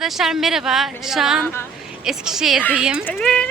Arkadaşlar merhaba. Şu an Eskişehir'deyim.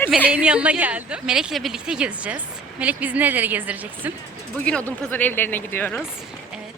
Meleğin yanına geldim. Melek'le birlikte gezeceğiz. Melek bizi nerelere gezdireceksin? Bugün Odunpazarı evlerine gidiyoruz. Evet.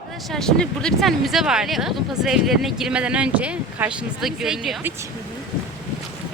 Arkadaşlar şimdi burada bir tane müze vardı. Odunpazarı evlerine girmeden önce karşımızda görünüyor.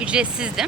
Ücretsizdi.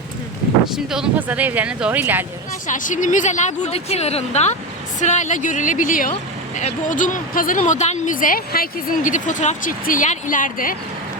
Şimdi Odunpazarı evlerine doğru ilerliyoruz. Arkadaşlar şimdi müzeler burada kenarında sırayla görülebiliyor. Ee, Bu Odunpazarı Modern Müze. Herkesin gidip fotoğraf çektiği yer ileride.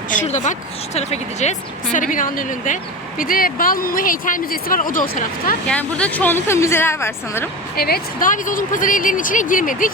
Şurada bak, şu tarafa gideceğiz. Sarı binanın önünde. Bir de Balmumu Heykel Müzesi var, o da o tarafta. Yani burada çoğunlukla müzeler var sanırım. Evet, daha biz Odunpazarı evlerinin içine girmedik.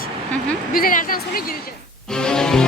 Müzelerden sonra gireceğiz.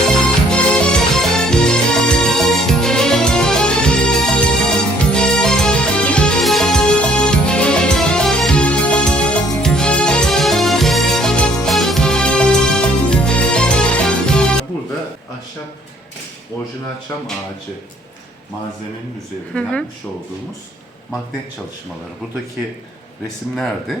Olduğumuz magnet çalışmaları. Buradaki resimlerde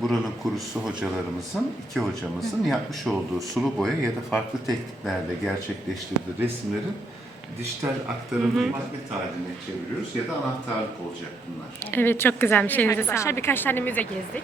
buranın kurusu hocalarımızın, iki hocamızın yapmış olduğu sulu boya ya da farklı tekniklerle gerçekleştirdiği resimlerin dijital aktarımını magnet haline çeviriyoruz ya da anahtarlık olacak bunlar. Evet, çok güzelmiş. Elinize sağlık. Birkaç tane müze gezdik.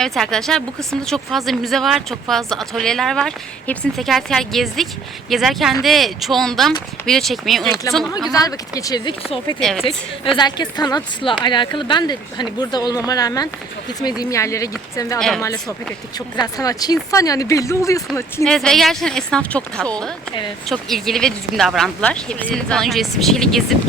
Evet arkadaşlar bu kısımda çok fazla müze var, çok fazla atölyeler var. Hepsini teker teker gezdik. Gezerken de çoğundan video çekmeyi Reklam unuttum. ama güzel vakit geçirdik, sohbet Evet. ettik. Özellikle sanatla alakalı ben de hani burada olmama rağmen gitmediğim yerlere gittim ve adamlarla Evet. sohbet ettik. Çok güzel sanatçı insan yani belli oluyor sanatçı insan. Evet ve gerçekten esnaf çok tatlı. Evet. Çok ilgili ve düzgün davrandılar. Hepsini zaten ücretsiz bir şeyle gezip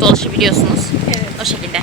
dolaşabiliyorsunuz. Evet. O şekilde.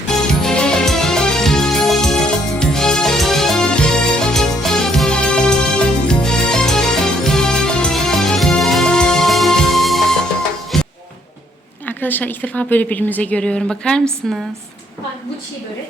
Arkadaşlar ilk defa böyle bir müze görüyorum. Bakar mısınız? Bak bu çiğ börek.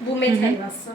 Bu met helvası.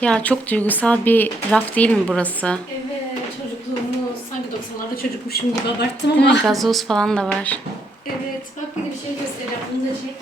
Ya çok duygusal bir raf değil mi burası? Evet çocukluğumu sanki 90'larda çocukmuşum gibi abarttım Değil mi? ama. Gazoz falan da var. Evet bak bir de bir şey göstereceğim. Bunu da çek.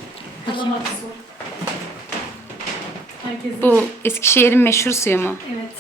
Kalamak su. Herkes Bu Eskişehir'in meşhur suyu mu? Evet.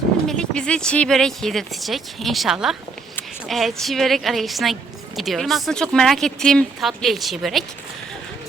Şimdi Bize çiğ börek yedirtecek inşallah. Ee, çiğ börek arayışına gidiyoruz. Benim aslında çok merak ettiğim tatlı değil çiğ börek.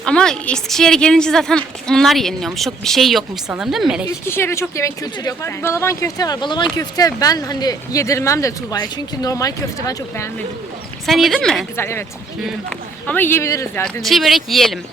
Ama Eskişehir'e gelince zaten onlar yeniliyormuş. Çok bir şey yokmuş sanırım değil mi Melek? Eskişehir'de çok yemek kültürü yok. Bir balaban köfte var. Balaban köfte ben hani yedirmem de Tuğba'ya. Çünkü normal köfte ben çok beğenmedim. Sen yedin mi? Güzel evet. yedim. Ama yiyebiliriz ya. deneriz. Çiğ börek yiyelim.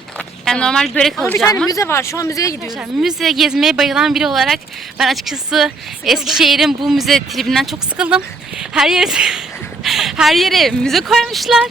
Yani normal börek Ama bir alacağım tane müze var. Şu an müzeye gidiyoruz. Arkadaşlar, Müze gezmeye bayılan biri olarak ben açıkçası Eskişehir'in bu müze tribinden çok sıkıldım. Her yere her yere müze koymuşlar.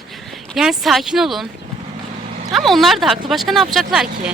Yani sakin olun. Ama onlar da haklı. Başka ne yapacaklar ki?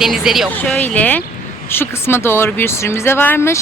Denizleri yok. Şöyle şu kısma doğru bir sürü müze varmış.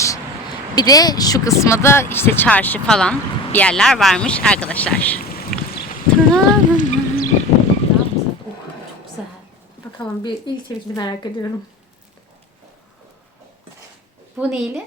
Bir de şu kısma da işte çarşı falan bir yerler varmış arkadaşlar. Bakalım bir ilk tepkini merak ediyorum. Bu neyli?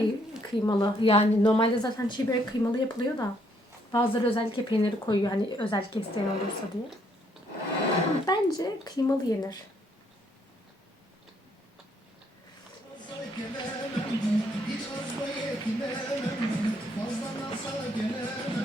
Kıy- kıymalı. Yani normalde zaten çiğ börek kıymalı yapılıyor da bazıları özellikle peyniri koyuyor hani özellikle isteyen olursa diye. Bence kıymalı yenir. Arkadaşlar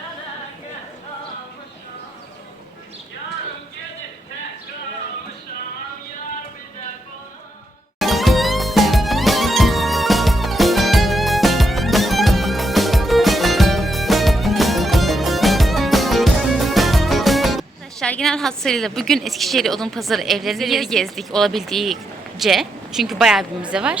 hatlarıyla bugün Eskişehir Odunpazarı evlerini gezdik olabildiğince. Çünkü bayağı bir müze var.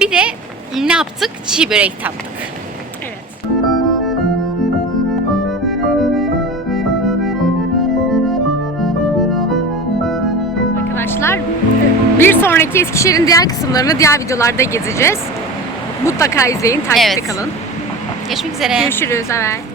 Bir de ne yaptık? Çiğ börek tattık. Evet. Arkadaşlar bir sonraki Eskişehir'in diğer kısımlarını diğer videolarda gezeceğiz. Mutlaka izleyin, takipte Evet. kalın. Görüşmek üzere. Görüşürüz evet.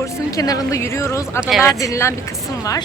Porsuk'un kenarında yürüyoruz. Adalar Evet. denilen bir kısım var.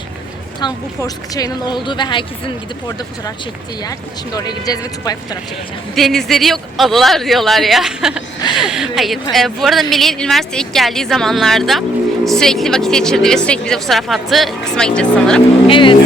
Tam bu Porsuk çayının olduğu ve herkesin gidip orada fotoğraf çektiği yer. Şimdi oraya gideceğiz ve Tuba'ya fotoğraf çekeceğim. Denizleri yok, adalar diyorlar ya. Hayır. e, bu arada Melih'in üniversite ilk geldiği zamanlarda sürekli vakit geçirdiği ve sürekli bize fotoğraf attığı kısma gideceğiz sanırım. Evet.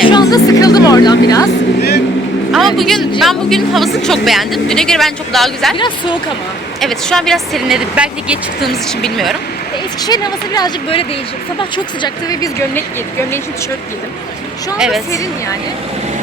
Evet. Şu anda sıkıldım oradan biraz. Ama bugün ben bugün havasını çok beğendim. Düne göre ben çok daha güzel. Biraz soğuk ama. Evet şu an biraz serinledi. Belki de geç çıktığımız için bilmiyorum. Eskişehir'in havası birazcık böyle değişik. Sabah çok sıcaktı ve biz gömlek giydik. Gömleğin için tişört giydim. Şu anda Evet. serin yani.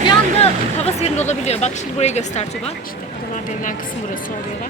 Bir anda hava serin olabiliyor. Bak şimdi burayı göster Tuba. İşte adalar denilen kısım burası oluyor bak.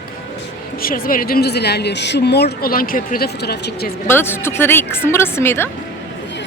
Şurası böyle dümdüz ilerliyor. Şu mor olan köprüde fotoğraf çekeceğiz biraz. Balık tuttukları kısım burası mıydı?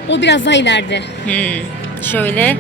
O biraz daha ileride. Hmm. Şöyle.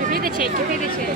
Köpeği de çek, köpeği de çek.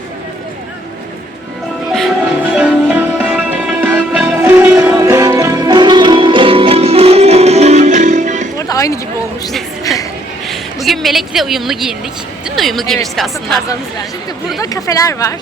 Aynı gibi olmuşuz. Bugün Melek'le uyumlu giyindik. Dün de uyumlu giymiştik aslında. Şimdi burada kafeler var.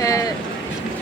Ee,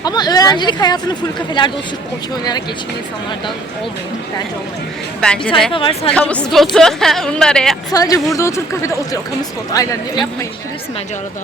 ama öğrencilik hayatını full kafelerde oturup okey oynayarak geçiren insanlardan olmayın. Bence olmayın. Bence Bir de. tayfa var sadece Kamu burada spotu. Bunun araya. Sadece burada oturup kafede oturuyor. Kamu spot aynen diyor. Yapmayın. Bilirsin bence arada.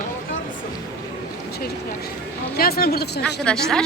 Çocuklar. Gel sana burada fotoğraf Arkadaşlar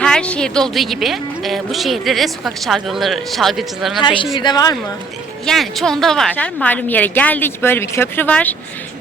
her şehirde olduğu gibi e, bu şehirde de sokak çalgıları, çalgıcılarına Her denk şehirde var mı? Yani çoğunda var. Malum yere geldik. Böyle bir köprü var.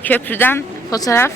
Köprüden fotoğraf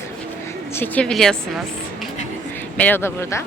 çekebiliyorsunuz. Melo da burada.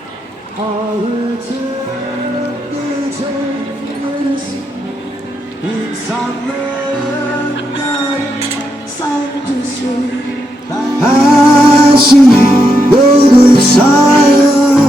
Golden silence.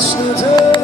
Başladı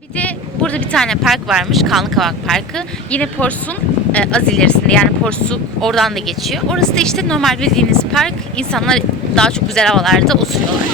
Bir de burada bir tane park varmış. Kanlıkavak Parkı. Yine Porsuk'un e, az ilerisinde yani Porsuk oradan da geçiyor. Orası da işte normal bildiğiniz park. İnsanlar daha çok güzel havalarda oturuyorlar.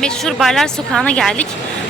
Meşhur Barlar Sokağı'na geldik.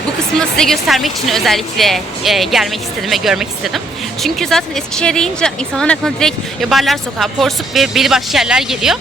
Bu kısmını size göstermek için özellikle e, gelmek istedim ve görmek istedim. Çünkü zaten Eskişehir deyince insanların aklına direkt ya Barlar Sokağı, Porsuk ve belli başlı yerler geliyor.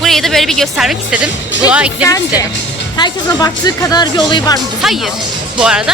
Burayı da böyle bir göstermek istedim. Buna eklemek Sence istedim. herkesin abarttığı kadar bir olayı var mı? Hayır bu arada.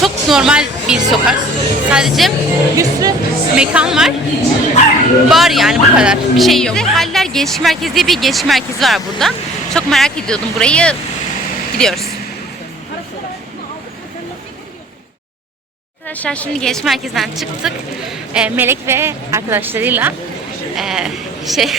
Çok normal bir sokak. Sadece bir sürü mekan var. Var yani bu kadar. Bir şey yok. Haller Gençlik Merkezi diye bir gençlik merkezi var burada. Çok merak ediyordum burayı. Gidiyoruz. Arkadaşlar şimdi gençlik merkezden çıktık. Ee, Melek ve arkadaşlarıyla ee, şey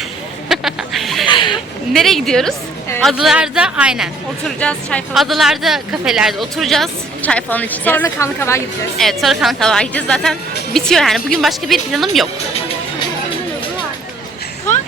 nereye gidiyoruz? Adalarda aynen. Oturacağız çay falan. Adalarda, kafelerde oturacağız. Çay falan içeceğiz. Sonra kanlı kavağa gideceğiz. Evet sonra Kanakalı'ya gideceğiz. Zaten bitiyor yani. Bugün başka bir planım yok.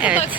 Evet.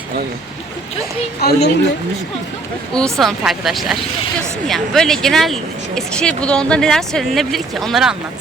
Ulusal arkadaşlar. Biliyorsun ya böyle genel Eskişehir bloğunda neler söylenebilir ki? Onları anlat.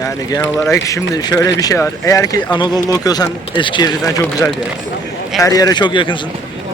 Yani genel olarak şimdi şöyle bir şey var. Eğer ki Anadolu'da okuyorsan Eskişehir'den çok güzel bir yer. Her yere çok yakınsın.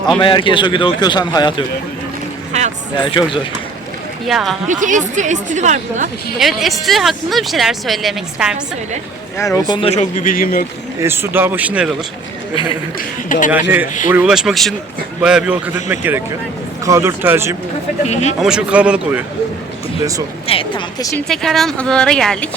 Ama eğer ki Esogi'de okuyorsan hayat yok. Hayatsız. Yani çok zor. Ya. Peki Esti, Esti var burada. Evet Estü hakkında bir şeyler söylemek ister misin? Söyle. Yani o konuda çok bir bilgim yok. Esu dağ başında yer alır. yani oraya ulaşmak için bayağı bir yol kat etmek gerekiyor. K4 tercihim. Ama çok kalabalık oluyor. Kutlayası ol. Evet tamam. Te- Şimdi tekrardan adalara geldik.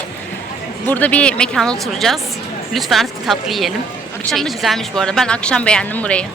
Burada bir mekanda oturacağız. Lütfen artık tatlı yiyelim. Akşam da güzelmiş bu arada. Ben akşam beğendim burayı.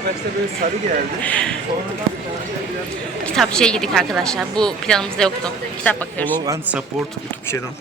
Üniversite böyle sarı geldi. Kitapçıya girdik arkadaşlar. Bu planımızda yoktu. Kitap bakıyoruz. Follow and support YouTube channel.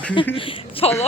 Follow.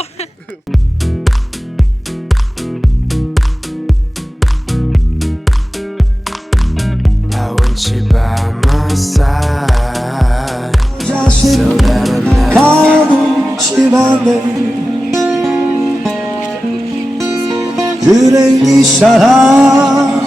Demli şarap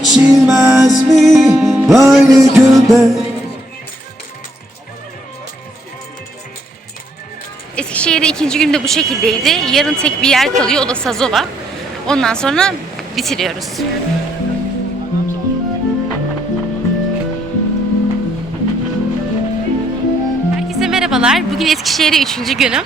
içilmez mi böyle günde? Eskişehir'de ikinci gün de bu şekildeydi. Yarın tek bir yer kalıyor o da Sazova. Ondan sonra bitiriyoruz. Herkese merhabalar. Bugün Eskişehir'e üçüncü günüm.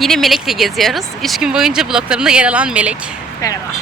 Yine Melek'le geziyoruz. Üç gün boyunca bloklarımda yer alan Melek. Merhaba.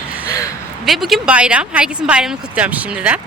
Ve bugün bayram. Herkesin bayramını kutluyorum şimdiden.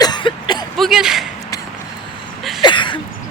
bugün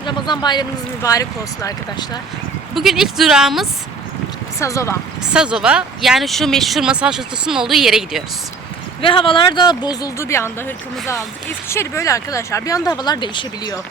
Ramazan bayramınız mübarek olsun arkadaşlar. bugün ilk durağımız Sazova. Sazova. Yani şu meşhur masal şatosunun olduğu yere gidiyoruz. Ve havalar da bozuldu bir anda hırkamızı aldık. Eskişehir böyle arkadaşlar. Bir anda havalar değişebiliyor.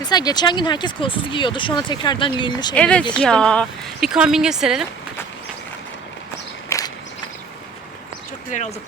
Mesela geçen gün herkes kolsuz giyiyordu. Şu anda tekrardan yünlü şeylere Evet geçtim. ya. Bir kombin gösterelim. Çok güzel olduk.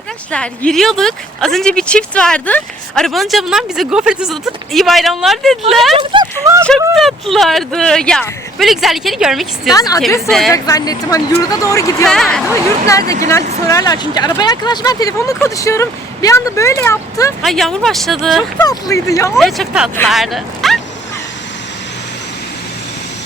Arkadaşlar yürüyorduk. Az önce bir çift vardı. Arabanın camından bize gofret uzatıp iyi bayramlar dediler. çok tatlılar. Çok tatlılardı. Ya böyle güzellikleri görmek istiyoruz Ben adres ülkemizde. soracak zannettim. Hani yurda doğru gidiyorlar. Ama yurt nerede? Genelde sorarlar çünkü. Arabaya arkadaş ben telefonla konuşuyorum. Bir anda böyle yaptı. Ay yağmur başladı. Çok tatlıydı ya. Evet çok tatlılardı.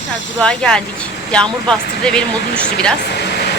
Arkadaşlar durağa geldik. Yağmur bastırdı ve benim modum düştü biraz.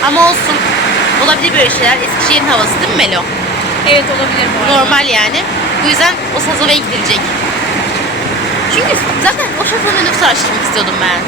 Ama olsun. Olabilir böyle şeyler. Eskişehir'in havası değil mi Melo? Evet olabilir bu arada. Normal yani. Bu yüzden o Sazova'ya gidilecek. Çünkü zaten o şoförün fotoğraf çekmek istiyordum ben.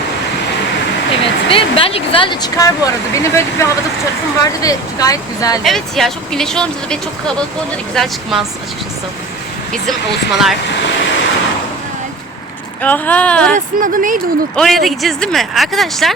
Evet ve bence güzel de çıkar bu arada. Benim böyle bir havada fotoğrafım vardı ve gayet güzeldi. Evet ya çok güneşli olunca ve çok kalabalık olunca da güzel çıkmaz açıkçası. Bizim avutmalar. Oha. Orasının adı neydi unuttum. Oraya da gideceğiz değil mi? Arkadaşlar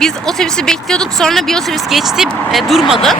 biz otobüsü bekliyorduk sonra bir otobüs geçti e, durmadı.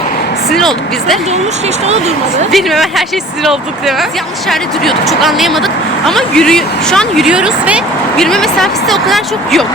Sinir olduk biz de. Dolmuş geçti o da durmadı. Benim hemen her şey sinir olduk? Biz yanlış yerde duruyorduk çok anlayamadık ama yürü, şu an yürüyoruz ve yürüme mesafesi de o kadar çok yok.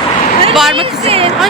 Varmak üzere. Ay.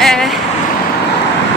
Ee,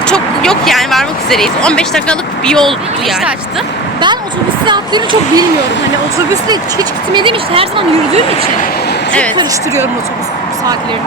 çok yok yani varmak üzereyiz. 15 dakikalık bir yol yani. açtı. Ben otobüs saatlerini çok bilmiyorum. Hani otobüsle hiç gitmediğim için her zaman yürüdüğüm için çok Evet. karıştırıyorum otobüs saatlerini.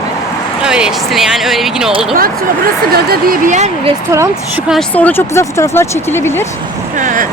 Öyle işte yani öyle bir gün oldu. Bak sonra burası Gaga diye bir yer, restoran. Şu karşısı orada çok güzel fotoğraflar çekilebilir. Ee,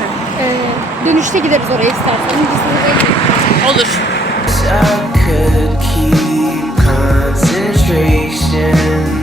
dönüşte gideriz oraya istersen. Olur. I could keep concentration.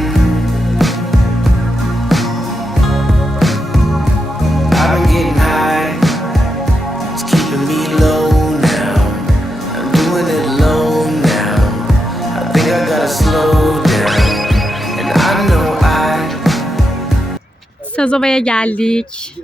Sazova'ya geldik.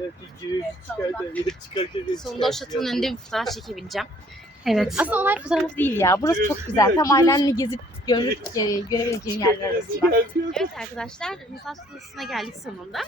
Sonunda o şatonun önünde bir fotoğraf çekebileceğim. Evet. Aslında olay fotoğraf değil ya. Burası çok güzel. Tam ailemle gezip görüp e, görebileceğim yerler arasında. Evet arkadaşlar, misafir odasına geldik sonunda.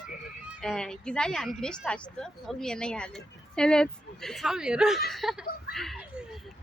Ee, güzel yani güneş de açtı. Oğlum yerine geldi. Evet. Utanmıyorum.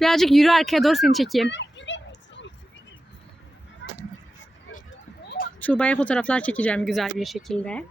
Birazcık yürü arkaya doğru seni çekeyim. Tuğba'ya fotoğraflar çekeceğim güzel bir şekilde.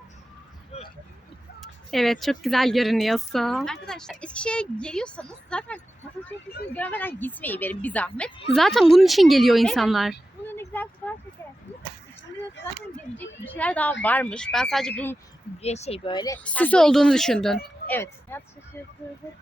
Evet çok güzel görünüyorsun. Arkadaşlar Eskişehir'e geliyorsanız zaten Tatlı Köprüsü'nü görmeden gitmeyi verin bir zahmet. Zaten bunun için geliyor insanlar. Bunun önünde güzel fotoğraf çekersiniz. De zaten gelecek bir şeyler daha varmış. Ben sadece bunun bir şey böyle. Süs Sen olduğunu böyle- düşündün. Evet. Hayat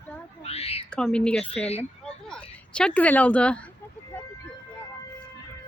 zaten. Kombinini gösterelim. Oldu mu? Çok güzel oldu.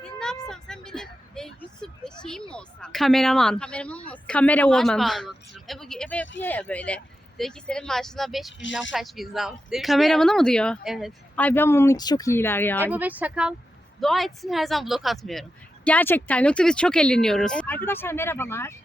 Sen ne yapsam? Sen benim e, YouTube şeyim mi olsan? Kameraman. Kameraman mı olsan? Kamera Maaş woman. bağlatırım. Ebe, Ebe yapıyor ya böyle. Dedi ki senin maaşına 5 binden kaç bin zam. Demiş Kameramana mı diyor? Ya. Evet. Ay ben bununki çok iyiler ya. Ebe ve Çakal dua etsin her zaman blok atmıyorum. Gerçekten. Yoksa biz çok eğleniyoruz. Arkadaşlar merhabalar.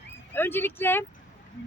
Öncelikle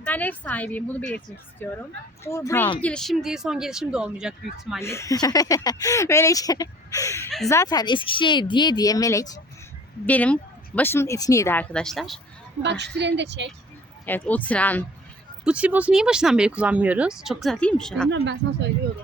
ben ev sahibiyim. Bunu belirtmek istiyorum. Bu buraya Tamam. ilk gelişim değil, son gelişim de olmayacak büyük ihtimalle. Melek. Zaten Eskişehir diye diye Melek benim başımın etini yedi arkadaşlar. Bak şu treni de çek. Evet o tren. Bu tripodu niye başından beri kullanmıyoruz? Çok güzel değil mi şu an? Bilmiyorum ben sana söylüyorum.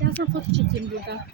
Gel sana foto çekeyim burada.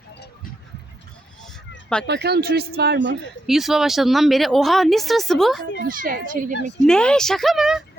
Bak. Bakalım turist var mı? Yusuf'a başladığından beri oha ne sırası bu? Gişe içeri girmek için. Ne şaka mı?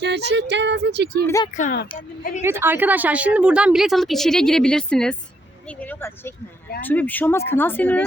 Gerçek gel ben seni çekeyim. Bir dakika. Evet arkadaşlar şimdi buradan bilet alıp içeriye girebilirsiniz. Ne o kadar çekme. Tabii bir şey olmaz kanal senin.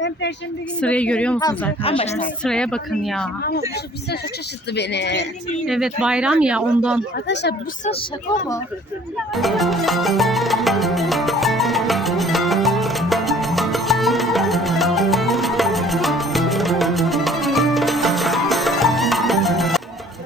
Ben perşembe günü Sırayı görüyor musunuz arkadaşlar? Sıraya bakın ya. Ama bu şu bir sıra çok şaşırttı beni. Evet bayram ya ondan. Arkadaşlar bu sıra şaka mı?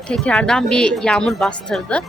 Tekrardan bir yağmur bastırdı.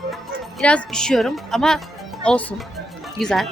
Biraz üşüyorum ama olsun. Güzel.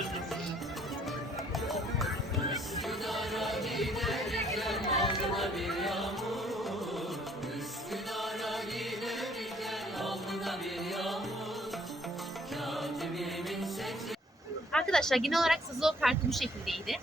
Arkadaşlar genel olarak Sazol kartı bu şekildeydi.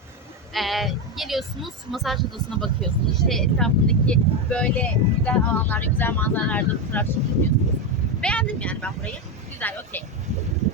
Ee, geliyorsunuz masaj odasına bakıyorsunuz. İşte etrafındaki böyle güzel alanlarda, güzel manzaralarda fotoğraf çekiliyorsunuz. Beğendim yani ben burayı. Güzel, okey.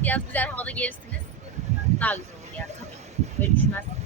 Biraz güzel havada gezdim. Daha güzel olur yani tabii. Böyle düşünmezsiniz.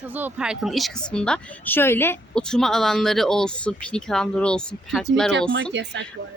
Sazol Park'ın iç kısmında şöyle oturma alanları olsun, piknik alanları olsun, parklar Piknik olsun. yapmak yasak bu arada.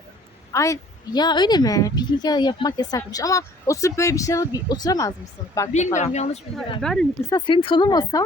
Ay ya öyle mi? Piknik yapmak yasakmış ama oturup böyle bir şey alıp bir oturamaz mısın? Parkta Bilmiyorum falan. yanlış bilgi ver. Ben mesela seni tanımasam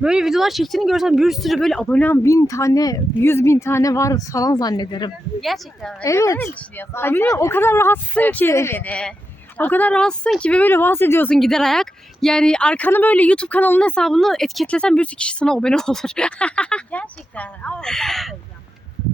böyle videolar çektiğini görsem bir sürü böyle abonem bin tane, yüz bin tane var falan zannederim. Gerçekten mi? Evet. Neden öyle düşünüyorsun? Ay bilmiyorum o kadar rahatsın Sevsene ki. beni. O kadar rahatsın ki ve böyle bahsediyorsun gider ayak. Yani arkanı böyle YouTube kanalının hesabını etiketlesen bir sürü kişi sana abone olur. Gerçekten ama şey söyleyeceğim.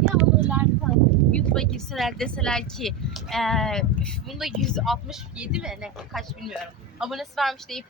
Ya olurlarsa YouTube'a girseler deseler ki eee üf, bunda 167 mi ne kaç bilmiyorum. Abonesi varmış deyip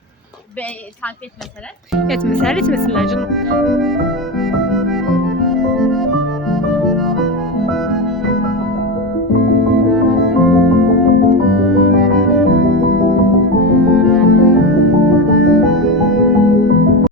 be, takip etmeseler. Etmeseler etmesinler canım.